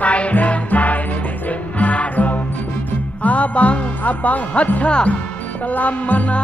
ไปเดินไปไม่ถึงอารมณ์อาบังอาบังฮัทชากลามมนา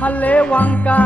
ฮัลเลวังกา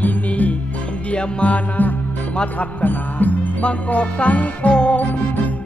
อินีอินเดียมานามาทัศนาบางกอกสังคม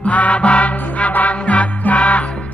อาบังอาบังฮัทชา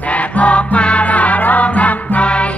แต่ออกมาล่าร้องรำไทย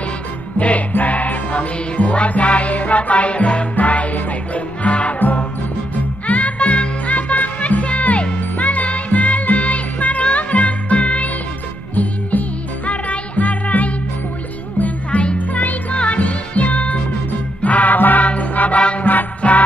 เด็กแกก็มีหัวใจเราไปเริ่ม บังอาบังหัดชา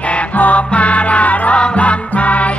แกออกมาร่าร้องรำไทย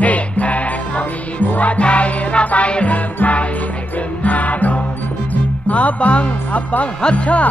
เด็กแต่ก็มีหัวใจเราไปเริ่มไปให้คลึงอารมณ์อาบังอาบังฮัชชา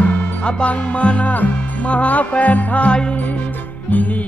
อาบังมานามาหาแฟนไทยที่นี่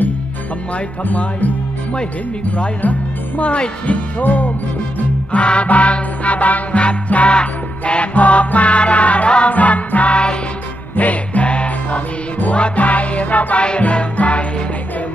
ทำไมทำไม ไม่เห็นมีใครนะ ไม่ชิดชม เราไปเริ่มไปให้เต็ม